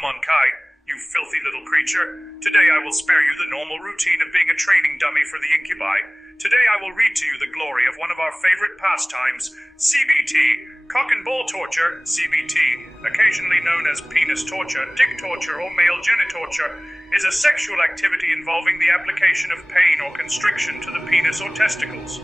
Mon-keigh, you filthy little creature. Today I will spare you the normal routine of being a training dummy for the incubi. Today I will read to you the glory of one of our favorite pastimes, CBT, cock and ball torture, CBT, occasionally known as penis torture, dick torture, or male genitorture, is a sexual activity involving the application of pain or constriction to the penis or testicles.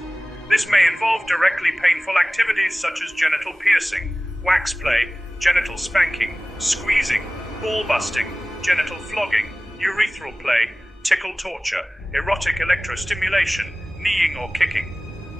This may involve directly painful activities such as genital piercing, wax play, genital spanking, squeezing, ball busting, genital flogging, urethral play, tickle torture, erotic electrostimulation, kneeing or kicking.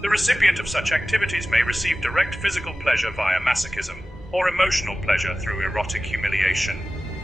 The recipient of such activities may receive direct physical pleasure via masochism, or emotional pleasure through erotic humiliation,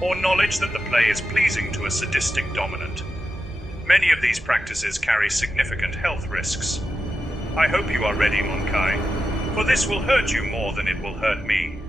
or knowledge that the play is pleasing to a sadistic dominant. Many of these practices carry significant health risks. I hope you are ready, Mon-keigh, for this will hurt you more than it will hurt me.